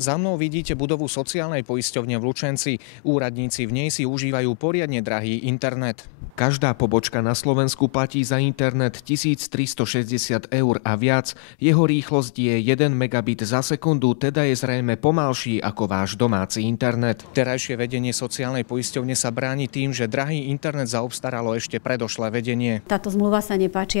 Za mnou vidíte budovu sociálnej poisťovne v Lučenci. Úradníci v nej si užívajú poriadne drahý internet. Každá pobočka na Slovensku platí za internet 1360 eur a viac. Jeho rýchlosť je 1 megabit za sekundu, teda je zrejme pomalší ako váš domáci internet. Terajšie vedenie sociálnej poisťovne sa bráni tým, že drahý internet zaobstaralo ešte predošlé vedenie. Táto zmluva sa nepáči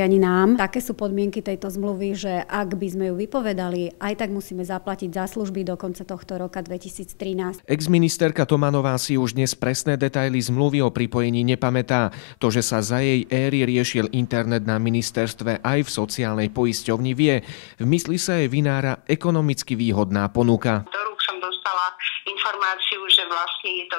ani nám. Také sú podmienky tejto zmluvy, že ak by sme ju vypovedali, aj tak musíme zaplatiť za služby do konca tohto roka 2013. Ex-ministerka Tomanová si už dnes presné detaily zmluvy o pripojení nepamätá. To, že sa za jej éry riešil internet na ministerstve aj v sociálnej poisťovni vie. V mysli sa je vynára ekonomicky výhodná ponuka. Do rúk som dostala informáciu, že vlastne je to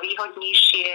výhodnejšie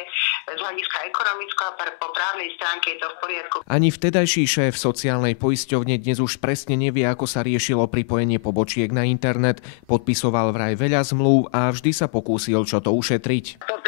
z hľadiska ekonomického a po právnej stránke je to v poriadku. Ani vtedajší šéf sociálnej poisťovne dnes už presne nevie, ako sa riešilo pripojenie pobočiek na internet. Podpisoval vraj veľa zmluv a vždy sa pokúsil čo to ušetriť. 4,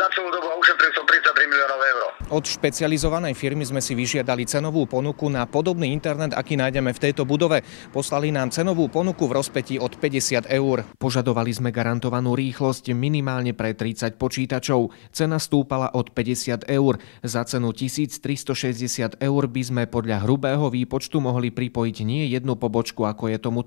za celú dobu a ušetril som 33 miliónov eur. Od špecializovanej firmy sme si vyžiadali cenovú ponuku na podobný internet, aký nájdeme v tejto budove. Poslali nám cenovú ponuku v rozpetí od 50 eur. Požadovali sme garantovanú rýchlosť minimálne pre 30 počítačov. Cena stúpala od 50 eur. Za cenu 1360 eur by sme podľa hrubého výpočtu mohli pripojiť nie jednu pobočku, ako je tomu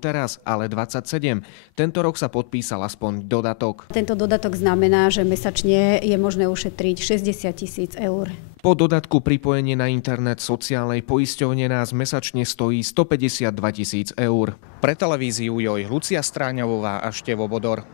teraz, ale 27. Tento rok sa podpísal aspoň dodatok. Tento dodatok znamená, že mesačne je možné ušetriť 60 tisíc eur. Po dodatku pripojenie na internet sociálnej poisťovne nás mesačne stojí 152 tisíc eur. Pre televíziu Joj Lucia Stráňovová a Števo Bodor.